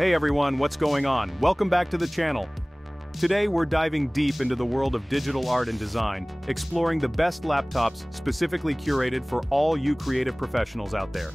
Hey everyone, what's going on? Welcome back to the channel. Today we're diving deep into the world of digital art and design, exploring the best laptops specifically curated for all you creative professionals out there.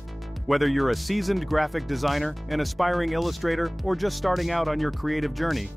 Whether you're a seasoned graphic designer, an aspiring illustrator, or just starting out on your creative journey,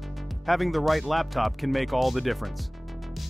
having the right laptop can make all the difference.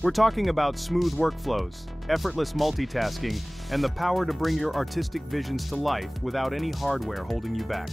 We're talking about smooth workflows, effortless multitasking, and the power to bring your artistic visions to life without any hardware holding you back.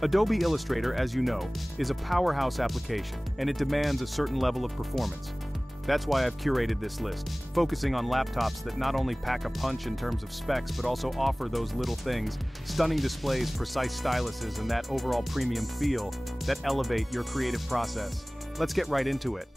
Adobe Illustrator, as you know, is a powerhouse application, and it demands a certain level of performance. That's why I've curated this list, focusing on laptops that not only pack a punch in terms of specs but also offer those little things, stunning displays, precise styluses, and that overall premium feel that elevate your creative process. Let's get right into it.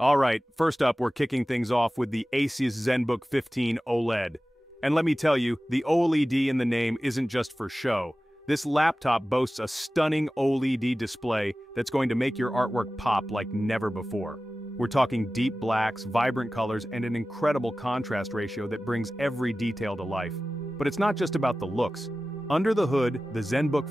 Alright, first up we're kicking things off with the Asus ZenBook 15 OLED. And let me tell you, the OLED in the name isn't just for show. This laptop boasts a stunning OLED display that's going to make your artwork pop like never before. We're talking deep blacks, vibrant colors, and an incredible contrast ratio that brings every detail to life. But it's not just about the looks. Under the hood, the ZenBook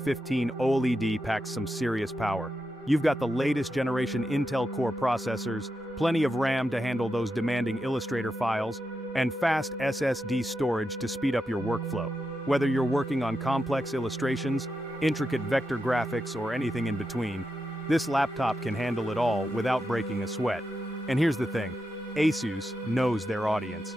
15 OLED packs some serious power. You've got the latest generation Intel Core processors, plenty of RAM to handle those demanding Illustrator files, and fast SSD storage to speed up your workflow. Whether you're working on complex illustrations, intricate vector graphics, or anything in between, this laptop can handle it all without breaking a sweat. And here's the thing, ASUS knows their audience.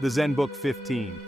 The ZenBook 15.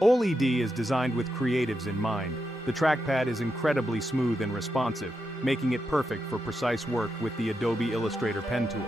OLED is designed with creatives in mind. The trackpad is incredibly smooth and responsive, making it perfect for precise work with the Adobe Illustrator pen tool.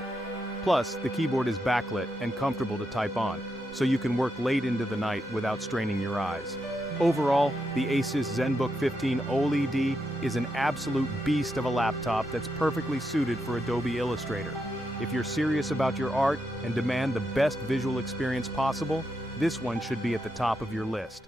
Plus, the keyboard is backlit and comfortable to type on, so you can work late into the night without straining your eyes. Overall, the Asus ZenBook 15 OLED is an absolute beast of a laptop that's perfectly suited for Adobe Illustrator. If you're serious about your art and demand the best visual experience possible, this one should be at the top of your list.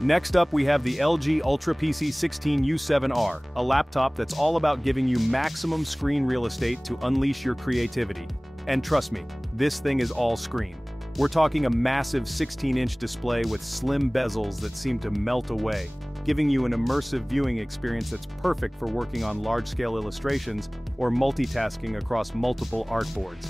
Next up we have the LG Ultra PC 16U7R, a laptop that's all about giving you maximum screen real estate to unleash your creativity. And trust me, this thing is all screen. We're talking a massive 16-inch display with slim bezels that seem to melt away, giving you an immersive viewing experience that's perfect for working on large-scale illustrations or multitasking across multiple artboards.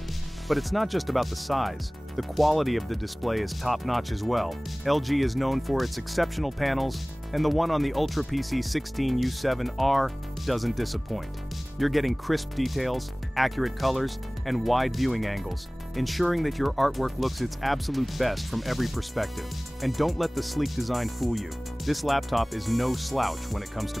But it's not just about the size. The quality of the display is top-notch as well. LG is known for its exceptional panels, and the one on the Ultra PC 16U7R doesn't disappoint. You're getting crisp details, accurate colors, and wide viewing angles, ensuring that your artwork looks its absolute best from every perspective. And don't let the sleek design fool you. This laptop is no slouch when it comes to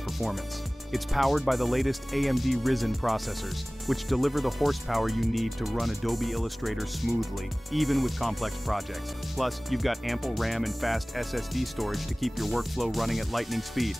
performance. It's powered by the latest AMD Ryzen processors, which deliver the horsepower you need to run Adobe Illustrator smoothly, even with complex projects. Plus, you've got ample RAM and fast SSD storage to keep your workflow running at lightning speed.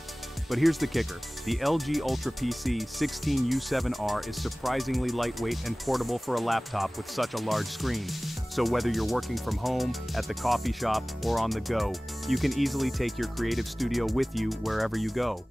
But here's the kicker, the LG Ultra PC 16U7R is surprisingly lightweight and portable for a laptop with such a large screen. So whether you're working from home, at the coffee shop, or on the go, you can easily take your creative studio with you wherever you go.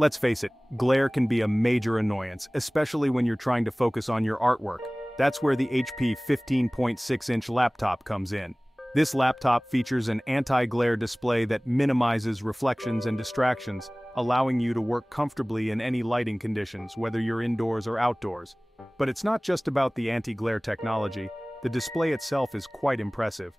Let's face it, glare can be a major annoyance, especially when you're trying to focus on your artwork. That's where the HP 15.6-inch laptop comes in. This laptop features an anti-glare display that minimizes reflections and distractions, allowing you to work comfortably in any lighting conditions, whether you're indoors or outdoors. But it's not just about the anti-glare technology, the display itself is quite impressive.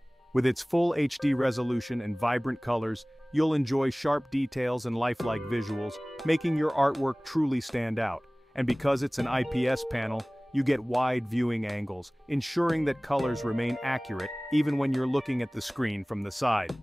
With its full HD resolution and vibrant colors, you'll enjoy sharp details and lifelike visuals, making your artwork truly stand out. And because it's an IPS panel, you get wide viewing angles, ensuring that colors remain accurate even when you're looking at the screen from the side.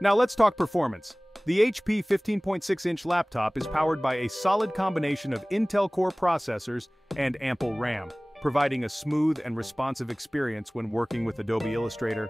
Now let's talk performance. The HP 15.6-inch laptop is powered by a solid combination of Intel Core processors and ample RAM, providing a smooth and responsive experience when working with Adobe Illustrator.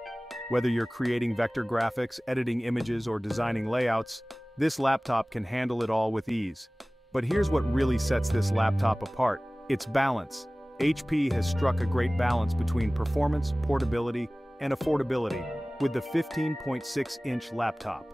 Whether you're creating vector graphics, editing images, or designing layouts, this laptop can handle it all with ease. But here's what really sets this laptop apart, its balance. HP has struck a great balance between performance, portability, and affordability with the 15.6-inch laptop.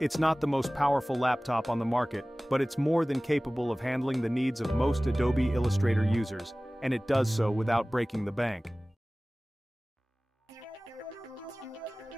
It's not the most powerful laptop on the market, but it's more than capable of handling the needs of most Adobe Illustrator users, and it does so without breaking the bank.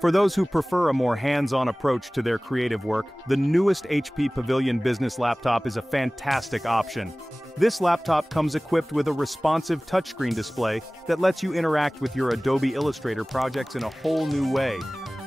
For those who prefer a more hands-on approach to their creative work, the newest HP Pavilion Business Laptop is a fantastic option. This laptop comes equipped with a responsive touchscreen display that lets you interact with your Adobe Illustrator projects in a whole new way.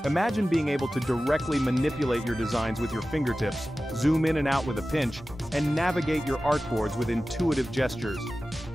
Imagine being able to directly manipulate your designs with your fingertips, zoom in and out with a pinch, and navigate your artboards with intuitive gestures.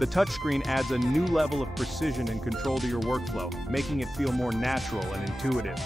The touchscreen adds a new level of precision and control to your workflow, making it feel more natural and intuitive.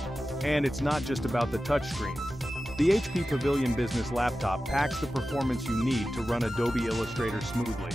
And it's not just about the touchscreen. The HP Pavilion Business Laptop packs the performance you need to run Adobe Illustrator smoothly.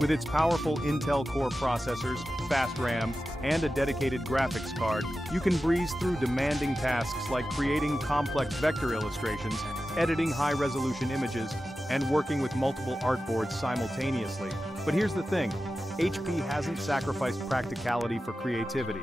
With its powerful Intel Core processors, fast RAM, and a dedicated graphics card, you can breeze through demanding tasks like creating complex vector illustrations, editing high-resolution images, and working with multiple artboards simultaneously. But here's the thing, HP hasn't sacrificed practicality for creativity.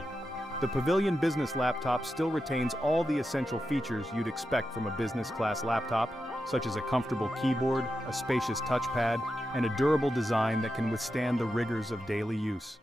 The Pavilion Business Laptop still retains all the essential features you'd expect from a business-class laptop, such as a comfortable keyboard, a spacious touchpad, and a durable design that can withstand the rigors of daily use.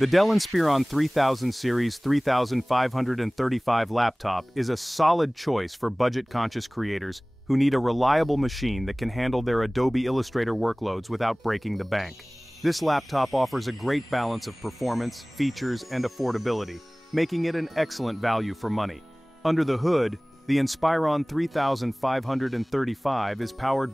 The Dell Inspiron 3000 Series 3535 laptop is a solid choice for budget-conscious creators who need a reliable machine that can handle their Adobe Illustrator workloads without breaking the bank. This laptop offers a great balance of performance, features, and affordability, making it an excellent value for money. Under the hood, the Inspiron 3535 is powered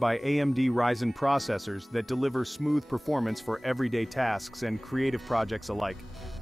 by AMD Ryzen processors that deliver smooth performance for everyday tasks and creative projects alike.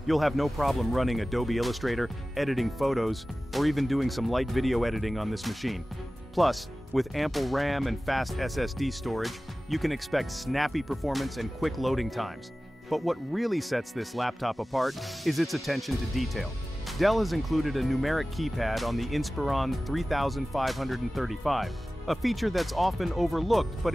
You'll have no problem running Adobe Illustrator, editing photos, or even doing some light video editing on this machine. Plus, with ample RAM and fast SSD storage, you can expect snappy performance and quick loading times. But what really sets this laptop apart is its attention to detail. Dell has included a numeric keypad on the Inspiron 3535, a feature that's often overlooked but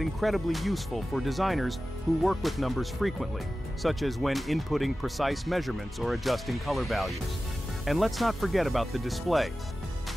incredibly useful for designers who work with numbers frequently, such as when inputting precise measurements or adjusting color values. And let's not forget about the display.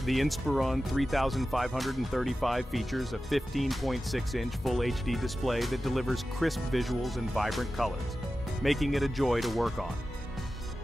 The Inspiron 3535 features a 15.6-inch Full HD display that delivers crisp visuals and vibrant colors, making it a joy to work on.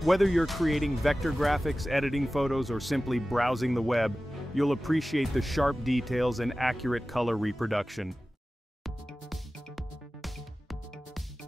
Whether you're creating vector graphics, editing photos, or simply browsing the web, you'll appreciate the sharp details and accurate color reproduction.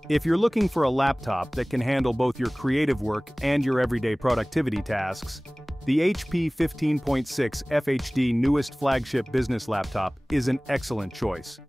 If you're looking for a laptop that can handle both your creative work and your everyday productivity tasks, the HP 15.6 FHD newest flagship business laptop is an excellent choice.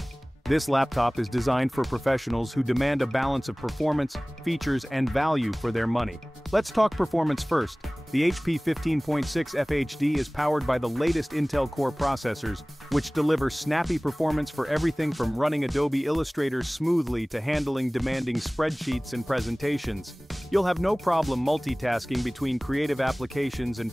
This laptop is designed for professionals who demand a balance of performance, features, and value for their money. Let's talk performance first. The HP 15.6 FHD is powered by the latest Intel Core processors, which deliver snappy performance for everything from running Adobe Illustrator smoothly to handling demanding spreadsheets and presentations. You'll have no problem multitasking between creative applications and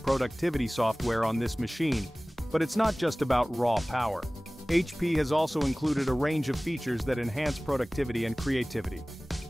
productivity software on this machine. But it's not just about raw power. HP has also included a range of features that enhance productivity and creativity.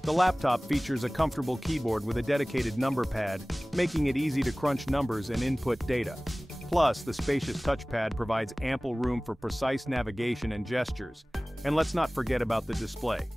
The laptop features a comfortable keyboard with a dedicated number pad, making it easy to crunch numbers and input data. Plus, the spacious touchpad provides ample room for precise navigation and gestures. And let's not forget about the display.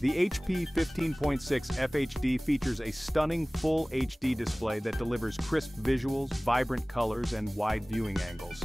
The HP 15.6 FHD features a stunning full HD display that delivers crisp visuals, vibrant colors, and wide viewing angles.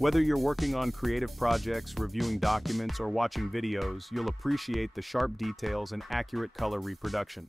Whether you're working on creative projects, reviewing documents, or watching videos, you'll appreciate the sharp details and accurate color reproduction.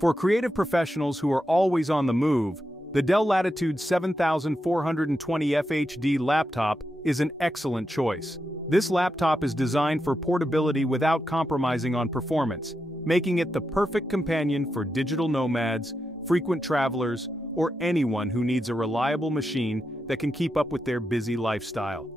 For creative professionals who are always on the move, the Dell Latitude 7420 FHD laptop is an excellent choice. This laptop is designed for portability without compromising on performance, making it the perfect companion for digital nomads, frequent travelers, or anyone who needs a reliable machine that can keep up with their busy lifestyle.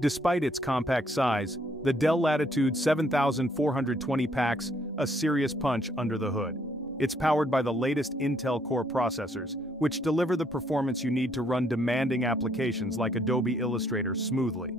Despite its compact size, the Dell Latitude 7420 packs a serious punch under the hood. It's powered by the latest Intel Core processors, which deliver the performance you need to run demanding applications like Adobe Illustrator smoothly.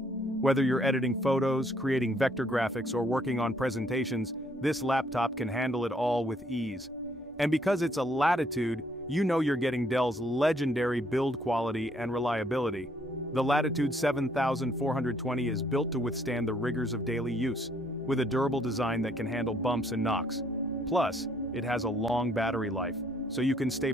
Whether you're editing photos, creating vector graphics, or working on presentations, this laptop can handle it all with ease. And because it's a Latitude, you know you're getting Dell's legendary build quality and reliability. The Latitude 7420 is built to withstand the rigors of daily use, with a durable design that can handle bumps and knocks. Plus, it has a long battery life, so you can stay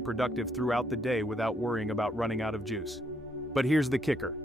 productive throughout the day without worrying about running out of juice. But here's the kicker.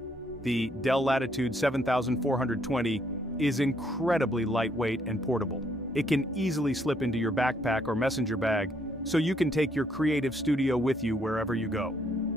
The Dell Latitude 7420 is incredibly lightweight and portable. It can easily slip into your backpack or messenger bag, so you can take your creative studio with you wherever you go.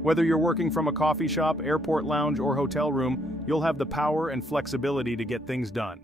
Whether you're working from a coffee shop, airport lounge, or hotel room, you'll have the power and flexibility to get things done.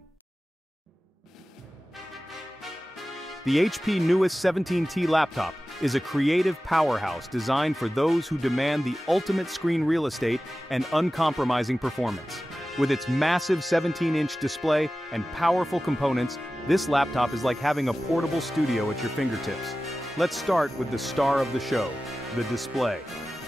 The HP newest 17T laptop is a creative powerhouse designed for those who demand the ultimate screen real estate and uncompromising performance. With its massive 17-inch display and powerful components, this laptop is like having a portable studio at your fingertips. Let's start with the star of the show, the display.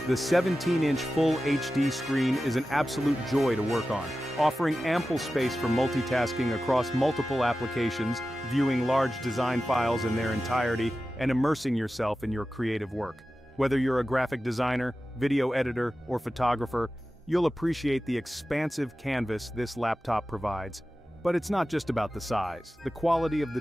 The 17-inch Full HD screen is an absolute joy to work on, offering ample space for multitasking across multiple applications, viewing large design files in their entirety, and immersing yourself in your creative work. Whether you're a graphic designer, video editor, or photographer, you'll appreciate the expansive canvas this laptop provides. But it's not just about the size, the quality of the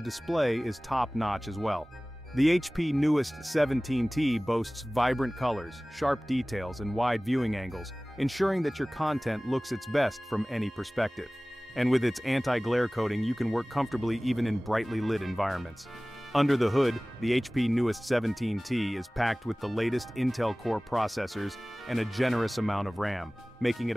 display is top-notch as well. The HP newest 17T boasts vibrant colors, sharp details, and wide viewing angles, ensuring that your content looks its best from any perspective. And with its anti-glare coating you can work comfortably even in brightly lit environments. Under the hood, the HP newest 17T is packed with the latest Intel Core processors and a generous amount of RAM, making it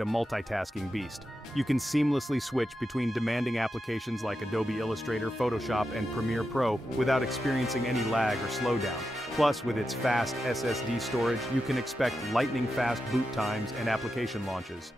a multitasking beast. You can seamlessly switch between demanding applications like Adobe Illustrator, Photoshop, and Premiere Pro without experiencing any lag or slowdown. Plus, with its fast SSD storage, you can expect lightning-fast boot times and application launches.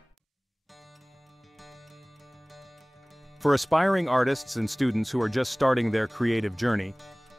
For aspiring artists and students who are just starting their creative journey,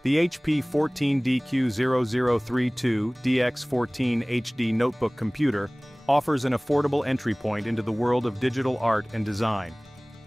the HP 14DQ0032 DX14 HD notebook computer offers an affordable entry point into the world of digital art and design.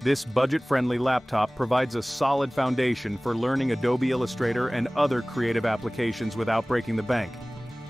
This budget-friendly laptop provides a solid foundation for learning Adobe Illustrator and other creative applications without breaking the bank.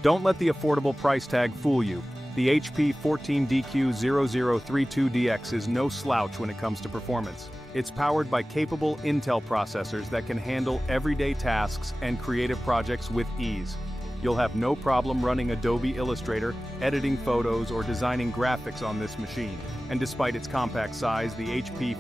Don't let the affordable price tag fool you. The HP 14DQ0032DX is no slouch when it comes to performance. It's powered by capable Intel processors that can handle everyday tasks and creative projects with ease. You'll have no problem running Adobe Illustrator, editing photos, or designing graphics on this machine. And despite its compact size, the HP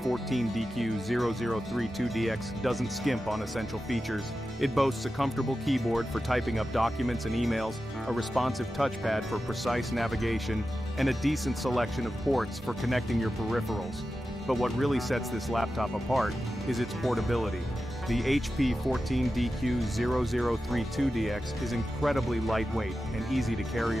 14DQ0032DX doesn't skimp on essential features. It boasts a comfortable keyboard for typing up documents and emails, a responsive touchpad for precise navigation, and a decent selection of ports for connecting your peripherals. But what really sets this laptop apart is its portability. The HP 14DQ0032DX is incredibly lightweight and easy to carry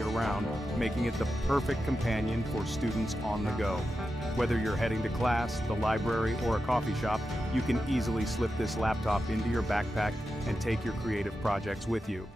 around, making it the perfect companion for students on the go. Whether you're heading to class, the library, or a coffee shop, you can easily slip this laptop into your backpack and take your creative projects with you.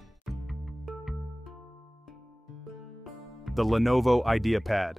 The Lenovo IdeaPad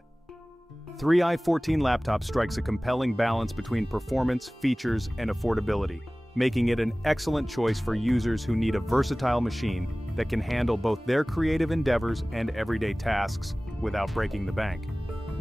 3i14 laptop strikes a compelling balance between performance, features, and affordability, making it an excellent choice for users who need a versatile machine that can handle both their creative endeavors and everyday tasks without breaking the bank.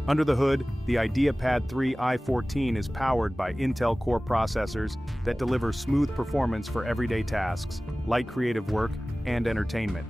Under the hood, the IdeaPad 3 i14 is powered by Intel Core processors that deliver smooth performance for everyday tasks, light creative work, and entertainment.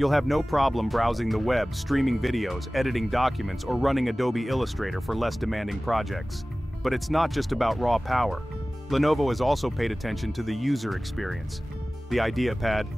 You'll have no problem browsing the web, streaming videos, editing documents, or running Adobe Illustrator for less demanding projects. But it's not just about raw power. Lenovo has also paid attention to the user experience. The IdeaPad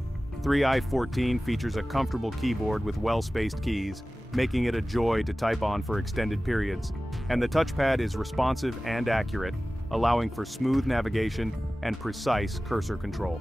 3i14 features a comfortable keyboard with well-spaced keys, making it a joy to type on for extended periods. And the touchpad is responsive and accurate, allowing for smooth navigation and precise cursor control.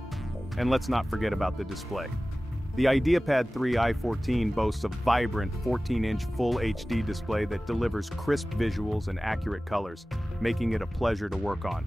And let's not forget about the display. The IdeaPad 3 i14 boasts a vibrant 14-inch Full HD display that delivers crisp visuals and accurate colors, making it a pleasure to work on.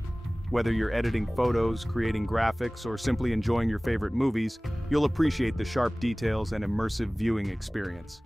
Whether you're editing photos, creating graphics, or simply enjoying your favorite movies, you'll appreciate the sharp details and immersive viewing experience.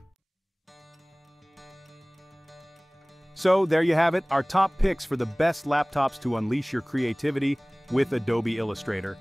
So there you have it, our top picks for the best laptops to unleash your creativity with Adobe Illustrator.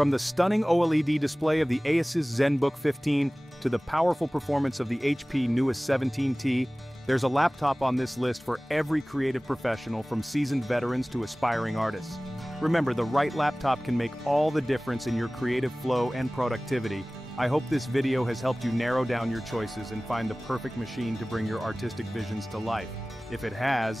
From the stunning OLED display of the Asus ZenBook 15 to the powerful performance of the HP newest 17T, there's a laptop on this list for every creative professional from seasoned veterans to aspiring artists. Remember, the right laptop can make all the difference in your creative flow and productivity. I hope this video has helped you narrow down your choices and find the perfect machine to bring your artistic visions to life. If it has,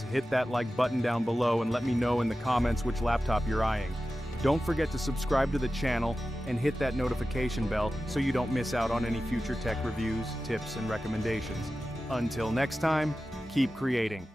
hit that like button down below and let me know in the comments which laptop you're eyeing. Don't forget to subscribe to the channel and hit that notification bell so you don't miss out on any future tech reviews, tips, and recommendations. Until next time, keep creating.